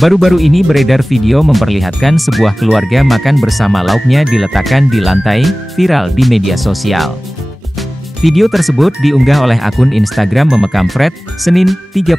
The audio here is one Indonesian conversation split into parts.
Baru-baru ini beredar video memperlihatkan sebuah keluarga makan bersama lauknya diletakkan di lantai, viral di media sosial. Video tersebut diunggah oleh akun Instagram Memekam Fred, Senin, 31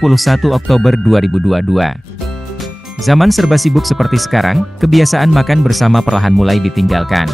Oktober 2022. Zaman serba sibuk seperti sekarang, kebiasaan makan bersama perlahan mulai ditinggalkan.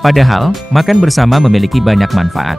Padahal, makan bersama memiliki banyak manfaat.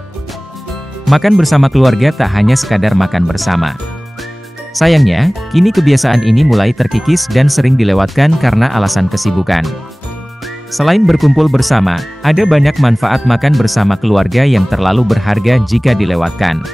Makan bersama keluarga tak hanya sekadar makan bersama. Sayangnya, kini kebiasaan ini mulai terkikis dan sering dilewatkan karena alasan kesibukan. Selain berkumpul bersama, ada banyak manfaat makan bersama keluarga yang terlalu berharga jika dilewatkan.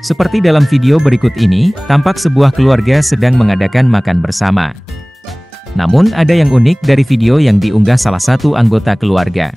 Seperti dalam video berikut ini, tampak sebuah keluarga sedang mengadakan makan bersama. Namun ada yang unik dari video yang diunggah salah satu anggota keluarga.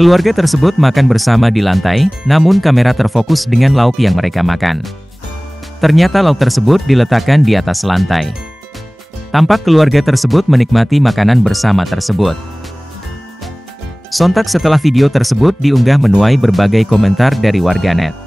Keluarga tersebut makan bersama di lantai, namun kamera terfokus dengan lauk yang mereka makan. Ternyata lauk tersebut diletakkan di atas lantai. Tampak keluarga tersebut menikmati makanan bersama tersebut. Sontak setelah video tersebut diunggah menuai berbagai komentar dari warganet.